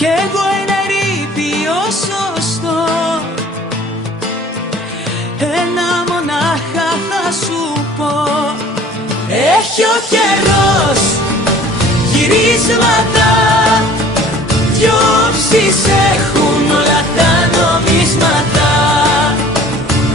κι εγώ ένα ρήπιος σωστό. Ένα μονάχα θα σου πω. Έχει ο καιρός γυρίσματα. Δυο όψεις έχουν όλα τα νομίσματα.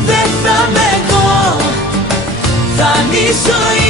Δεν θα με εγώ, θα είναι η ζωή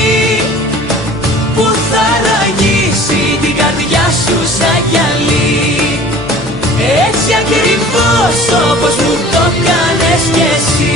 σου σαν γυαλί. Έτσι ακριβώς όπως μου το κάνες κι εσύ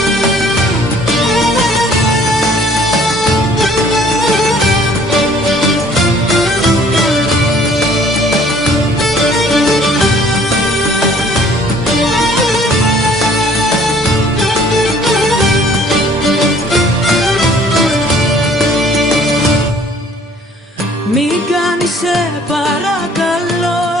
παρακαλώ.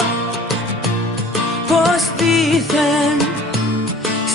Πως δίθεν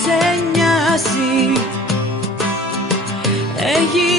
σε νοιάζει. Έγινε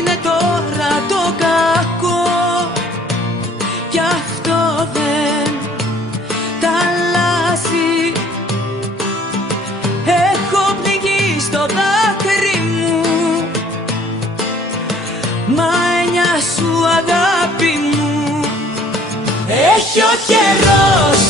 ο καιρός.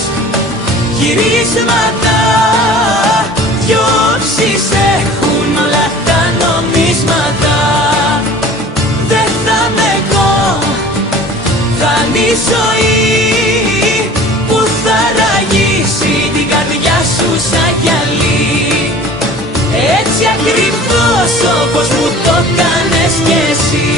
Γυρίσματα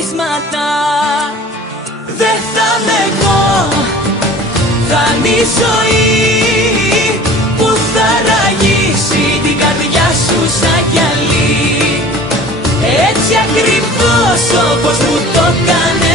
νομίσματα Δεν θα με εγώ, θα είναι η ζωή Που θα ραγίσει την καρδιά σου σαν γυαλί. Έτσι ακριβώς όπως μου το κάνες κι εσύ